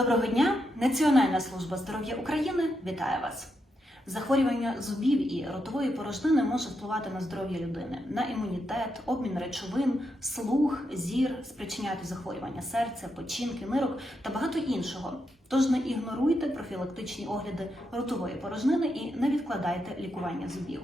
Доброго дня! Національна служба здоров'я України вітає вас. Захворювання зубів і ротової порожнини може впливати на здоров'я людини, на імунітет, обмін речовин, слух, зір, спричиняти захворювання серця, печінки, нирок та багато іншого. Тож не ігноруйте профілактичні огляди ротової порожнини і не відкладайте лікування зубів.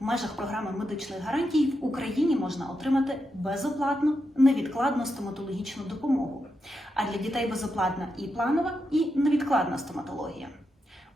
В межах програми медичних гарантій в Україні можна отримати безоплатну невідкладну стоматологічну допомогу. А для дітей безоплатна і планова, і невідкладна стоматологія.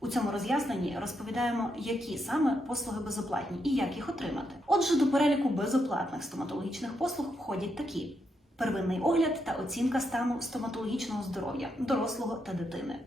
У цьому роз'ясненні розповідаємо, які саме послуги безоплатні і як їх отримати. Отже, до переліку безоплатних стоматологічних послуг входять такі: первинний огляд та оцінка стану стоматологічного здоров'я дорослого та дитини.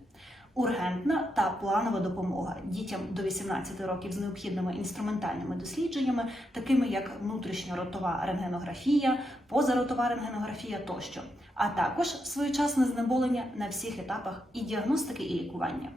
Ургентна та планова допомога дітям до 18 років з необхідними інструментальними дослідженнями, такими як внутрішньоротова рентгенографія, позаротова рентгенографія тощо, а також своєчасне знеболення на всіх етапах і діагностики і лікування.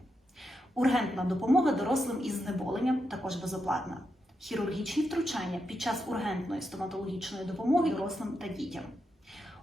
Ургентна допомога дорослим із знеболенням також безоплатна. Хірургічні втручання під час ургентної стоматологічної допомоги дорослим та дітям.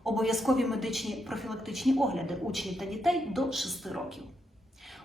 Обов'язкові медичні профілактичні огляди учнів та дітей до 6 років.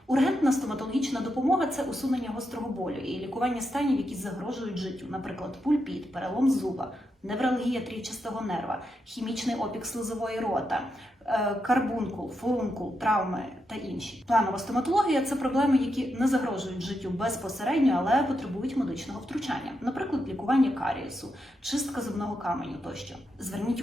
Ургентна стоматологічна допомога це усунення гострого болю і лікування станів, які загрожують життю, наприклад, пульпіт, перелом зуба, невралгія трійчастого нерва, хімічний опік слизової рота, е, карбункул, фурункул, травми та інші. Планова стоматологія це проблеми, які не загрожують життю безпосередньо, але потребують медичного втручання, наприклад, лікування карієсу, чистка зубного каменю тощо. Зверніть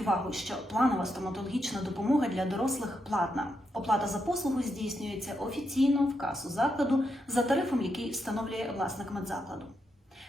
увагу, що планова стоматологічна допомога для дорослих платна. Оплата за послугу здійснюється офіційно в касу закладу за тарифом, який встановлює власник медзакладу.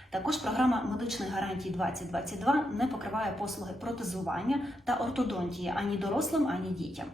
Також програма медичних гарантій 2022 не покриває послуги протезування та ортодонтії ані дорослим, ані дітям.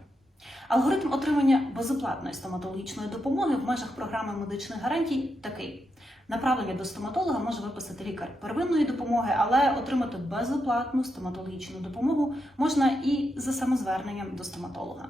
Алгоритм отримання безоплатної стоматологічної допомоги в межах програми медичних гарантій такий: направлення до стоматолога може виписати лікар первинної допомоги, але отримати безоплатну стоматологічну допомогу можна і за самозверненням до стоматолога.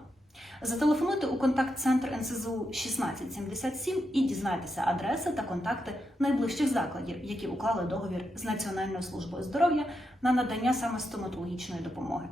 Зателефонуйте у контакт-центр НСЗУ 1677 і дізнайтеся адреси та контакти найближчих закладів, які уклали договір з Національною службою здоров'я на надання саме стоматологічної допомоги.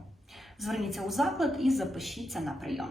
Зверніться у заклад і запишіться на прийом.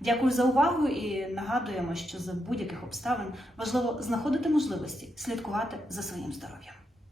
Дякую за увагу і нагадуємо, що за будь-яких обставин важливо знаходити можливості слідкувати за своїм здоров'ям.